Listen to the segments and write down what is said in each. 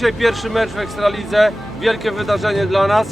Dzisiaj pierwszy mecz w Ekstralidze, wielkie wydarzenie dla nas,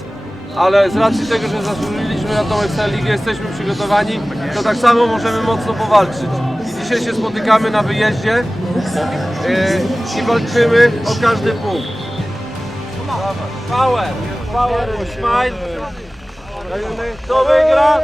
ale z racji tego, że zasłużyliśmy na tą Ekstraligę, jesteśmy przygotowani, to tak samo możemy mocno powalczyć. I dzisiaj się spotykamy na wyjeździe yy, i walczymy o każdy punkt. Power, power, smile. Kto wygra?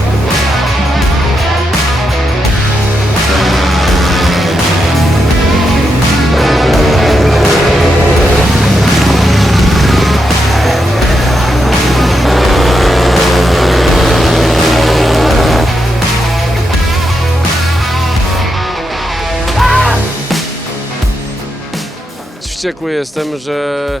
Wściekły jestem, że,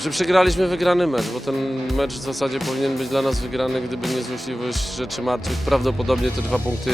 że przegraliśmy wygrany mecz, bo ten mecz w zasadzie powinien być dla nas wygrany, gdyby nie złośliwość rzeczy martwych. Prawdopodobnie te dwa punkty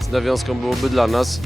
z nawiązką byłoby dla nas.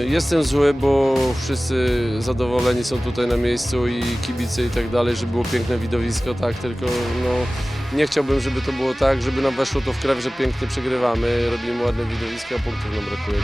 Yy, Jestem zły, bo wszyscy zadowoleni są tutaj na miejscu i kibice i tak dalej, że było piękne widowisko, tak, tylko no, nie chciałbym, żeby to było tak, żeby nam weszło to w krew, że pięknie przegrywamy, robimy ładne widowisko, a punktów nam brakuje.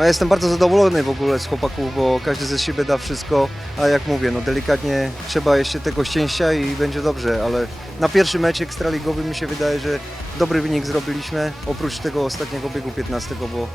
No, ja jestem bardzo zadowolony w ogóle z chłopaków, bo każdy ze siebie da wszystko, a jak mówię, no delikatnie trzeba jeszcze tego szczęścia i będzie dobrze, ale na pierwszy mecz ekstraligowy mi się wydaje, że dobry wynik zrobiliśmy, oprócz tego ostatniego biegu 15, bo,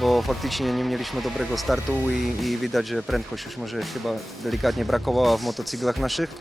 bo faktycznie nie mieliśmy dobrego startu i, i widać, że prędkość już może chyba delikatnie brakowała w motocyklach naszych.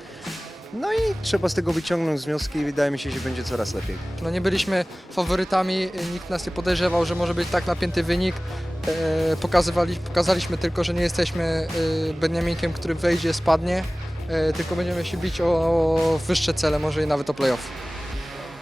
No i trzeba z tego wyciągnąć wnioski i wydaje mi się, że będzie coraz lepiej. No nie byliśmy faworytami, nikt nas nie podejrzewał, że może być tak napięty wynik. E, pokazywali, pokazaliśmy tylko, że nie jesteśmy e, Beniaminkiem, który wejdzie, spadnie, e, tylko będziemy się bić o, o wyższe cele, może i nawet o playoff.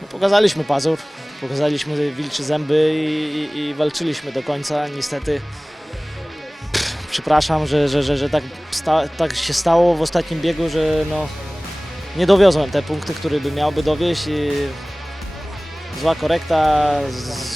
No, Pokazaliśmy pazur, pokazaliśmy wilczy zęby i, i, i walczyliśmy do końca. Niestety, pff, przepraszam, że, że, że, że tak, sta, tak się stało w ostatnim biegu, że no, nie dowiozłem te punkty, które by miałby dowieść. Zła korekta,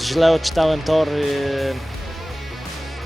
źle odczytałem tor y,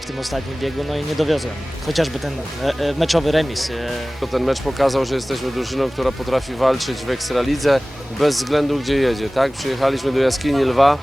w tym ostatnim biegu, no i nie dowiozłem. Chociażby ten e, e, meczowy remis. e, To ten mecz pokazał, że jesteśmy drużyną, która potrafi walczyć w Ekstralidze bez względu gdzie jedzie, tak? Przyjechaliśmy do jaskini Lwa,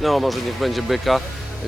no może niech będzie Byka,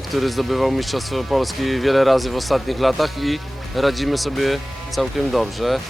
który zdobywał Mistrzostwo Polski wiele razy w ostatnich latach i radzimy sobie całkiem dobrze.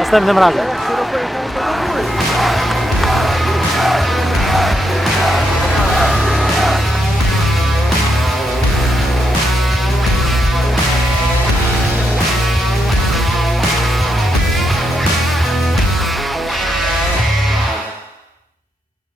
Następnym razem.